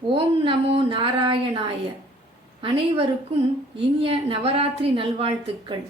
ஓம் நமோ நாராயணாய. அனைவருக்கும் இனிய நவராத்திரி நல்வாழ்த்துக்கள்.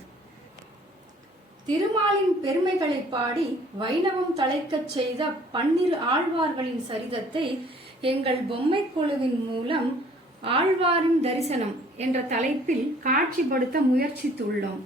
திருமாலின் பெருமைகளை பாடி வைணவம் தழைக்கச் செய்த பன்னிரு ஆழ்வார்களின் சரிதத்தை எங்கள் பொம்மை குழுவின் மூலம் ஆழ்வாரின் தரிசனம் என்ற தலைப்பில் காட்சிப்படுத்த முயற்சித்துள்ளோம்.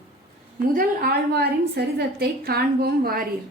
முதல் ஆழ்வாரின் சரிதத்தை காண்போம் வாரீர்.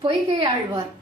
பொய்கை ஆழ்வார்.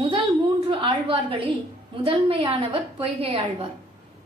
முதல் மூன்று ஆழ்வார்களில் முதன்மையானவர் பொய்கை ஆழ்வார்.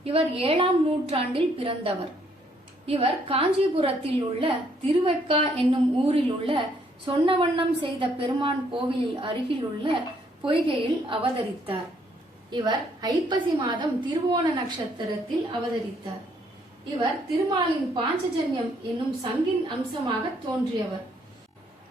இவர் ஏழாம் நூற்றாண்டில் பிறந்தவர். இவர் காஞ்சிபுரத்தில் உள்ள திருவெக்கா என்னும் ஊரில் உள்ள சொன்னவண்ணம் செய்த பெருமான் கோவிலில் அருகில் உள்ள பொய்கையில் அவதரித்தார். இவர் ஐப்பசி மாதம் திருவோண நட்சத்திரத்தில் அவதரித்தார். இவர் திருமாலின் பாஞ்சஜன்யம் என்னும் சங்கின் அம்சமாக தோன்றியவர்.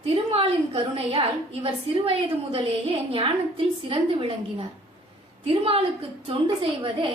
திருமாலின் கருணையால் இவர் சிறுவயது முதலேயே ஞானத்தில் சிறந்து விளங்கினார். திருமாலுக்கு தொண்டு செய்வதே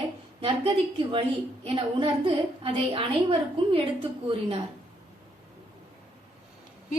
நற்கதிக்கு வழி என உணர்ந்து அதை அனைவருக்கும் எடுத்து கூறினார்.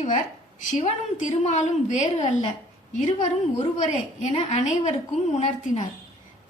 இவர் சிவனும் திருமாலும் வேறு அல்ல இருவரும் ஒருவரே என அனைவருக்கும் உணர்த்தினார்.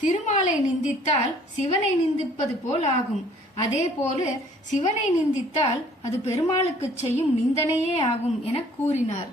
திருமாலை நிந்தித்தால் சிவனை நிந்திப்பது போல் ஆகும். அதே போல சிவனை நிந்தித்தால் அது பெருமாளுக்கு செய்யும் நிந்தனையே ஆகும் என கூறினார்.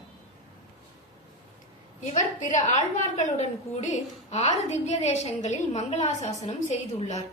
இவர் பிற ஆழ்வார்களுடன் கூடி ஆறு திவ்ய தேசங்களில் மங்களாசாசனம் செய்துள்ளார்.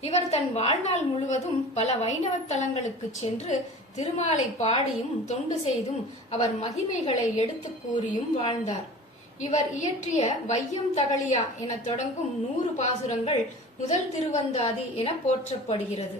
இவர் தன் வாழ்நாள் முழுவதும் பல வைணவ தலங்களுக்கு சென்று திருமாலை பாடியும் தொண்டு செய்தும் அவர் மகிமைகளை எடுத்துக் கூறியும் வாழ்ந்தார். இவர் இயற்றிய வையம் தகழியா என தொடங்கும் நூறு பாசுரங்கள் முதல் திருவந்தாதி என போற்றப்படுகிறது.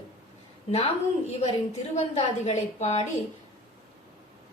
நாமும் இவரின் திருவந்தாதிகளை பாடி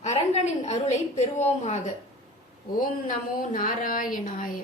அரங்கனின் அருளை பெறுவோமாக. ஓம் நமோ நாராயணாய.